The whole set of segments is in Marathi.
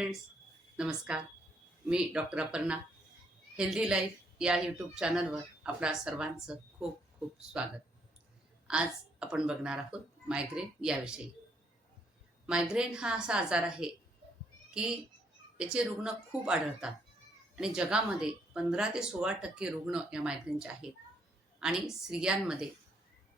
फ्रेंड्स नमस्कार. मी डॉक्टर अपर्णा. हेल्दी लाईफ या यूट्यूब चॅनलवर आपणा सर्वांचं खूप खूप स्वागत. आज आपण बघणार आहोत मायग्रेन याविषयी. मायग्रेन हा असा आजार आहे की त्याचे रुग्ण खूप आढळतात आणि जगामध्ये पंधरा ते सोळा टक्के रुग्ण या मायग्रेनचे आहेत आणि स्त्रियांमध्ये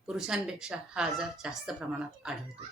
पुरुषांपेक्षा हा आजार जास्त प्रमाणात आढळतो.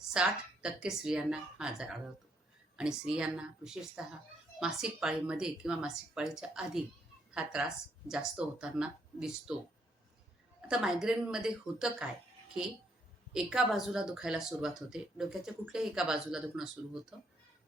साठ टक्के स्त्रियांना हा आजार आढळतो. आणि स्त्रियांना विशेषतः मासिक पाळीमध्ये किंवा मासिक पाळीच्या आधी हा त्रास जास्त होताना दिसतो. आता मायग्रेनमध्ये होतं काय की एका बाजूला दुखायला सुरुवात होते. डोक्याच्या कुठल्याही एका बाजूला दुखणं सुरू होतं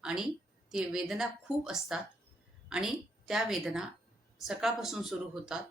आणि ते वेदना खूप असतात आणि त्या वेदना सकाळपासून सुरू होतात.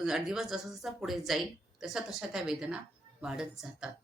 दिवस जसा जसा पुढे जाईल तसा तशा त्या वेदना वाढत जातात.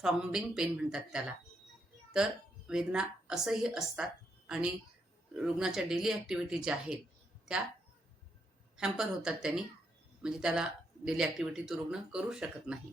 थ्रॉम्बिंग पेन म्हणतात त्याला. तर वेदना असंही असतात आणि रुग्णाच्या डेली ॲक्टिव्हिटी ज्या आहेत त्या हॅम्पर होतात त्यांनी. म्हणजे त्याला डेली ॲक्टिव्हिटी तो रुग्ण करू शकत नाही.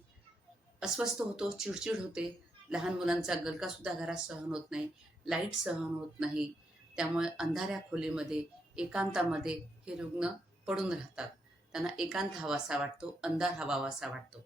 अस्वस्थ होतो चिडचिड होते. लहान मुलांचा गलकासुद्धा घरात सहन होत नाही. लाइट सहन होत नाही. त्यामुळे अंधाऱ्या खोलीमध्ये एकांतामध्ये हे रुग्ण पडून राहतात. त्यांना एकांत हवासा वाटतो अंधार हवावासा वाटतो.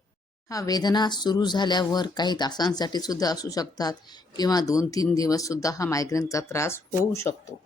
हा वेदना सुरू झाल्यावर काही तासांसाठी सुद्धा असू शकतात किंवा दोन तीन दिवस सुद्धा हा मायग्रेनचा त्रास होऊ शकतो.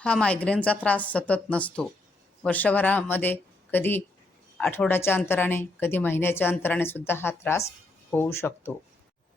हा मायग्रेनचा त्रास सतत नसतो. वर्षभरामध्ये कधी आठवड्याच्या अंतराने कधी महिन्याच्या अंतराने सुद्धा हा त्रास होऊ शकतो.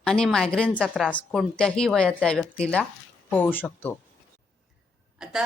आणि मायग्रेनचा त्रास कोणत्याही वयातल्या व्यक्तीला होऊ शकतो. आता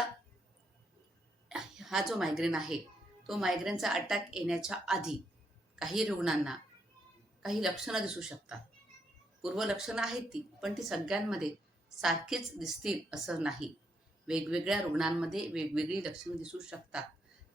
हा जो मायग्रेन आहे तो मायग्रेनचा अटॅक येण्याच्या आधी काही रुग्णांना काही लक्षणं दिसू शकतात. पूर्व लक्षणं आहेत ती पण ती सगळ्यांमध्ये सारखीच दिसतील असं नाही. वेगवेगळ्या रुग्णांमध्ये वेगवेगळी लक्षणं दिसू शकतात.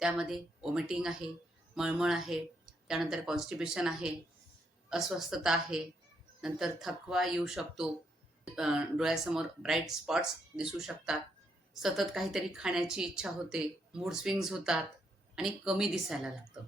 त्यामध्ये ओमिटिंग आहे मळमळ आहे त्यानंतर कॉन्स्टिपेशन आहे अस्वस्थता आहे नंतर थकवा येऊ शकतो डोळ्यासमोर ब्राईट स्पॉट्स दिसू शकतात. सतत काहीतरी खाण्याची इच्छा होते मूड स्विंग्स होतात आणि कमी दिसायला लागतं.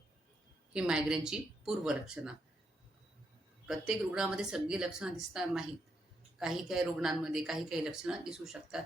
ही मायग्रेनची पूर्वलक्षणं प्रत्येक रुग्णामध्ये सगळी लक्षणं दिसणार नाहीत. काही काही रुग्णांमध्ये काही काही लक्षणं दिसू शकतात.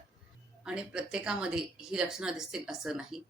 आणि प्रत्येकामध्ये ही लक्षणं दिसतील असं नाही.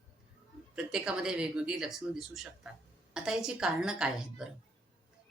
प्रत्येकामध्ये वेगवेगळी लक्षणं दिसू शकतात. आता याची कारणं काय आहेत बरं?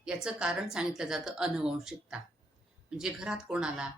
याचं कारण सांगितलं जातं अनुवंशिकता. म्हणजे घरात कोणाला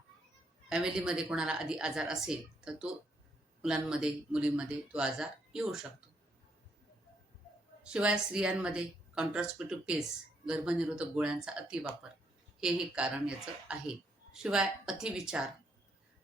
फॅमिलीमध्ये कोणाला आधी आजार असेल तर तो मुलांमध्ये मुलींमध्ये तो आजार येऊ शकतो. शिवाय स्त्रियांमध्ये कॉन्ट्रास्पिटिव्ह पिल्स गर्भनिरोधक गोळ्यांचा अतिवापर. हे हे कारण याचं आहे. शिवाय अतिविचार.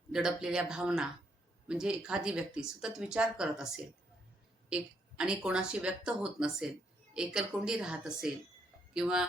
दडपलेल्या भावना म्हणजे एखादी व्यक्ती सतत विचार करत असेल एक आणि कोणाशी व्यक्त होत नसेल एकलकोंडी राहत असेल किंवा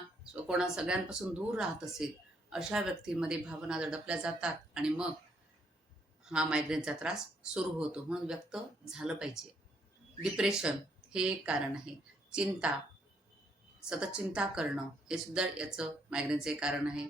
कोणा सगळ्यांपासून दूर राहत असेल अशा व्यक्तीमध्ये भावना दडपल्या जातात आणि मग हा मायग्रेनचा त्रास सुरू होतो म्हणून व्यक्त झालं पाहिजे. डिप्रेशन हे एक कारण आहे. चिंता सतत चिंता करणं हे सुद्धा याचं मायग्रेनचं एक कारण आहे.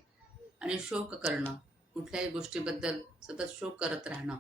आणि शोक करणं कुठल्याही गोष्टीबद्दल सतत शोक करत राहणं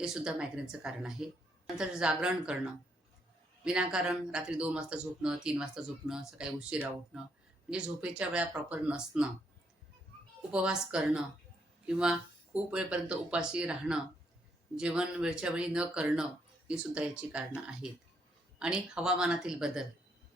हे सुद्धा मायग्रेनचं कारण आहे. नंतर जागरण करणं विनाकारण रात्री दोन वाजता झोपणं तीन वाजता झोपणं सकाळी उशिरा उठणं म्हणजे झोपेच्या वेळा प्रॉपर नसणं उपवास करणं किंवा खूप वेळपर्यंत उपाशी राहणं जेवण वेळच्या वेळी न करणं ही सुद्धा याची कारणं आहेत. आणि हवामानातील बदल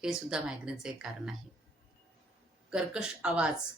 हे सुद्धा मायग्रेनचं एक कारण आहे. कर्कश आवाज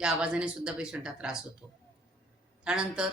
या आवाजाने सुद्धा पेशंटला त्रास होतो. त्यानंतर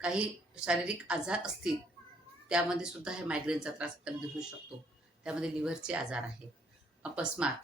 काही शारीरिक आजार असतील त्यामध्ये सुद्धा हे मायग्रेनचा त्रास आपल्याला दिसू शकतो. त्यामध्ये लिव्हरचे आजार आहेत. अपस्मात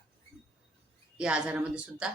या आजारामध्ये सुद्धा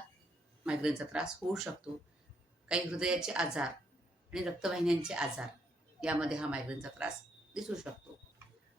मायग्रेनचा त्रास होऊ शकतो. काही हृदयाचे आजार आणि रक्तवाहिन्यांचे आजार यामध्ये हा मायग्रेनचा त्रास दिसू शकतो.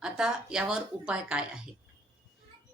आता यावर उपाय काय आहे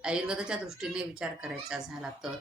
आयुर्वेदाच्या दृष्टीने विचार करायचा झाला तर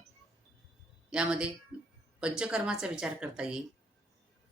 यामध्ये पंचकर्माचा विचार करता येईल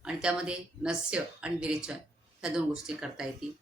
आणि त्यामध्ये नस्य आणि विरेचन ह्या दोन गोष्टी करता येतील.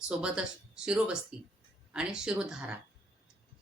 सोबतच शिरोबस्ती आणि शिरोधारा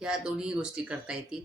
ह्या दोन्ही गोष्टी करता येतील.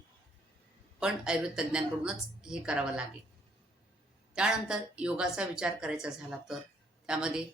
पण आयुर्वेद तज्ज्ञांकडूनच हे करावं लागेल. त्यानंतर योगाचा विचार करायचा झाला तर त्यामध्ये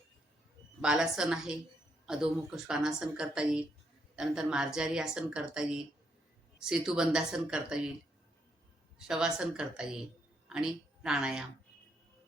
बालासन आहे अधोमुख श्वानासन करता येईल. त्यानंतर मार्जारी आसन करता येईल. सेतुबंधासन करता येईल. शवासन करता येईल. आणि प्राणायाम.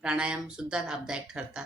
प्राणायामसुद्धा लाभदायक ठरतात.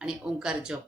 आणि ओंकार जप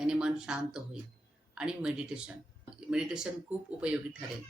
याने मन शांत होईल. आणि मेडिटेशन मेडिटेशन खूप उपयोगी ठरेल.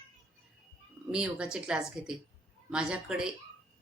मी योगाचे क्लास घेते. माझ्याकडे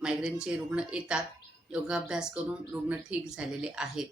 मायग्रेनचे रुग्ण येतात. योगाभ्यास करून रुग्ण ठीक झालेले आहेत.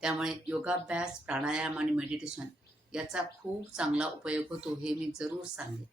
त्यामुळे योगाभ्यास प्राणायाम आणि मेडिटेशन याचा खूप चांगला उपयोग होतो हे मी जरूर सांगेन.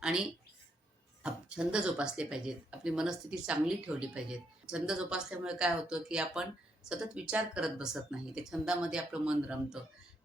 आणि छंद जोपासले पाहिजेत. आपली मनस्थिती चांगली ठेवली पाहिजेत. छंद जोपासल्यामुळे काय होतं की आपण सतत विचार करत बसत नाही. त्या छंदामध्ये आपलं मन रमतं.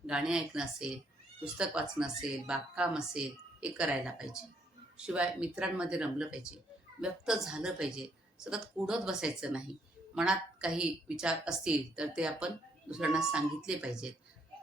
गाणे ऐकणं असेल पुस्तक वाचणं असेल बागकाम असेल हे करायला पाहिजे. शिवाय मित्रांमध्ये रमलं पाहिजे. व्यक्त झालं पाहिजे. सतत कुडत बसायचं नाही. मनात काही विचार असतील तर ते आपण दुसऱ्यांना सांगितले पाहिजेत.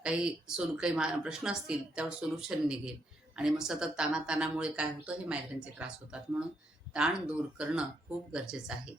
काही सोल काही मा प्रश्न असतील त्यावर सोल्युशन निघेल. आणि मग सतत ताणाताणामुळे काय होतं हे मायग्रेनचे त्रास होतात. म्हणून ताण दूर करणं खूप गरजेचं आहे.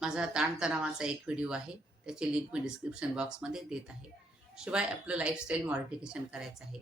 माझा ताणतणावाचा एक व्हिडिओ आहे. त्याची लिंक मी डिस्क्रिप्शन बॉक्समध्ये देत आहे. शिवाय आपलं लाईफस्टाईल मॉडिफिकेशन करायचं आहे.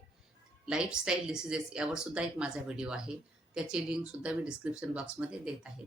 लाईफस्टाईल डिसिजेस यावर सुद्धा एक माझा व्हिडिओ आहे. त्याची लिंकसुद्धा मी डिस्क्रिप्शन बॉक्समध्ये देत आहे.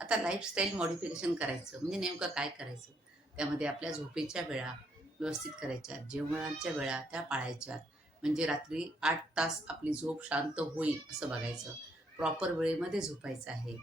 आता लाईफस्टाईल मॉडिफिकेशन करायचं म्हणजे नेमकं काय करायचं? त्यामध्ये आपल्या झोपेच्या वेळा व्यवस्थित करायच्या. जेवणाच्या वेळा त्या पाळायच्या. म्हणजे रात्री आठ तास आपली झोप शांत होईल असं बघायचं. प्रॉपर वेळेमध्ये झोपायचं आहे.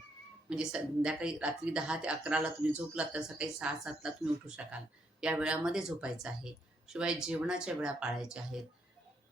म्हणजे संध्याकाळी रात्री दहा ते अकराला तुम्ही झोपलात तर सकाळी सहा सातला तुम्ही उठू शकाल. या वेळामध्ये झोपायचं आहे. शिवाय जेवणाच्या वेळा पाळायच्या आहेत.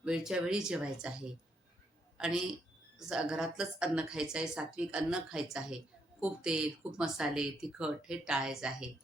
वेळच्या वेळी जेवायचं आहे. आणि घरातलंच अन्न खायचं आहे. सात्विक अन्न खायचं आहे. खूप तेल खूप मसाले तिखट हे टाळायचं आहे.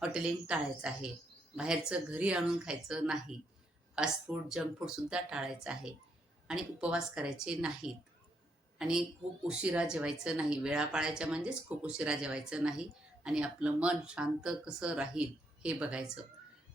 हॉटेलिंग टाळायचं आहे. बाहेरचं घरी आणून खायचं नाही. फास्ट फूड जंक फूडसुद्धा टाळायचं आहे. आणि उपवास करायचे नाहीत. आणि खूप उशिरा जेवायचं नाही. वेळा पाळायच्या म्हणजेच खूप उशिरा जेवायचं नाही. आणि आपलं मन शांत कसं राहील हे बघायचं.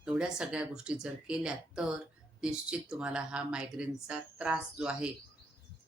एवढ्या सगळ्या गोष्टी जर केल्या तर निश्चित तुम्हाला हा मायग्रेनचा त्रास जो आहे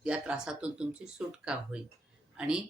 या त्रासातून तुमची सुटका होईल. आणि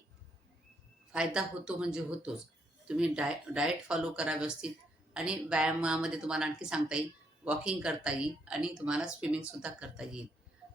फायदा होतो म्हणजे होतोच. तुम्ही डाय डाएट फॉलो करा व्यवस्थित. आणि व्यायामामध्ये तुम्हाला आणखी सांगता येईल वॉकिंग करता येईल आणि तुम्हाला स्विमिंगसुद्धा करता येईल.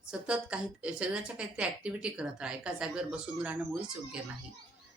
सतत काही शरीराच्या काहीतरी ॲक्टिव्हिटी करत राहा. एका जागेवर बसून राहणं मुळीच योग्य नाही.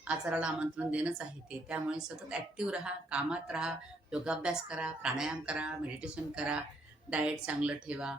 आचाराला आमंत्रण देणंच आहे ते. त्यामुळे सतत ॲक्टिव्ह राहा कामात राहा योगाभ्यास करा प्राणायाम करा मेडिटेशन करा डाएट चांगलं ठेवा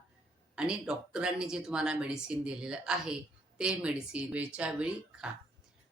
आणि डॉक्टरांनी जे तुम्हाला मेडिसिन दिलेलं आहे ते मेडिसिन वेळच्या वेळी खा.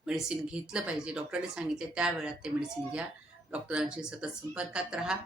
मेडिसिन घेतलं पाहिजे. डॉक्टरने सांगितले त्या वेळात ते मेडिसिन घ्या. डॉक्टरांशी सतत संपर्कात राहा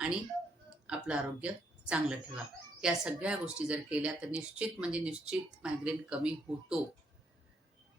आणि आपलं आरोग्य चांगलं ठेवा. या सगळ्या गोष्टी जर केल्या तर निश्चित म्हणजे निश्चित मायग्रेन कमी होतो.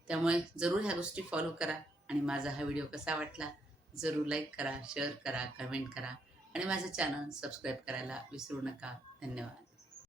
त्यामुळे जरूर ह्या गोष्टी फॉलो करा आणि माझा हा व्हिडिओ कसा वाटला जरूर लाईक करा शेअर करा कमेंट करा आणि माझं चॅनल सबस्क्राईब करायला विसरू नका. धन्यवाद.